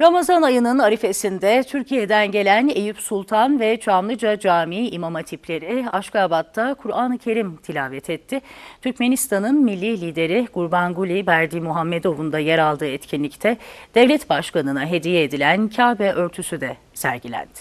Ramazan ayının arifesinde Türkiye'den gelen Eyüp Sultan ve Çamlıca Camii İmam Hatipleri Aşkabat'ta Kur'an-ı Kerim tilavet etti. Türkmenistan'ın milli lideri Gurbanguly Berdi Muhammedov'un da yer aldığı etkinlikte devlet başkanına hediye edilen Kabe örtüsü de sergilendi.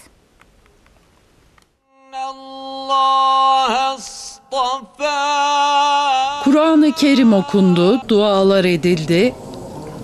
Kur'an-ı Kerim okundu, dualar edildi,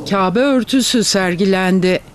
Kabe örtüsü sergilendi.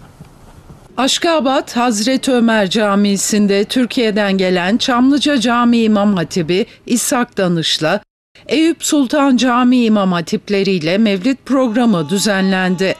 Aşkabat Hazreti Ömer Camisi'nde Türkiye'den gelen Çamlıca Camii İmam Hatibi İshak Danış'la Eyüp Sultan Camii İmam Hatipleri ile Mevlid programı düzenlendi.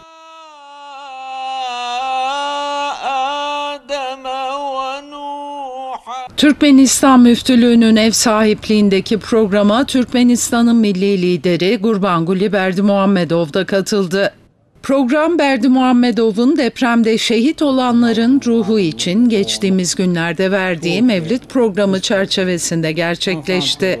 Türkmenistan Müftülüğü'nün ev sahipliğindeki programa Türkmenistan'ın milli lideri Gurbanguly Berdimuhamedov da katıldı. Program Berdi Muhammedov'un depremde şehit olanların ruhu için geçtiğimiz günlerde verdiği Mevlid programı çerçevesinde gerçekleşti.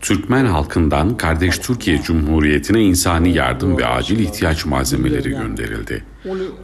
Türkmen halkından kardeş Türkiye Cumhuriyeti'ne insani yardım ve acil ihtiyaç malzemeleri gönderildi.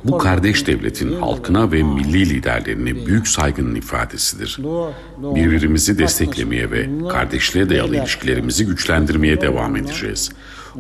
Bu kardeş devletin halkına ve milli liderlerine büyük saygının ifadesidir. Birbirimizi desteklemeye ve kardeşliğe dayalı ilişkilerimizi güçlendirmeye devam edeceğiz.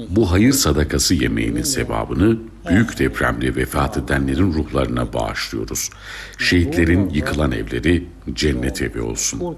Bu hayır sadakası yemeğinin sevabını büyük depremde vefat edenlerin ruhlarına bağışlıyoruz. Şehitlerin yıkılan evleri cennet evi olsun.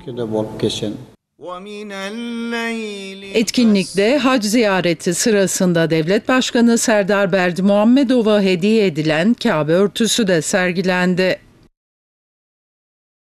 Etkinlikte hac ziyareti sırasında Devlet Başkanı Serdar Berdi Muhammedov'a hediye edilen Kabe örtüsü de sergilendi.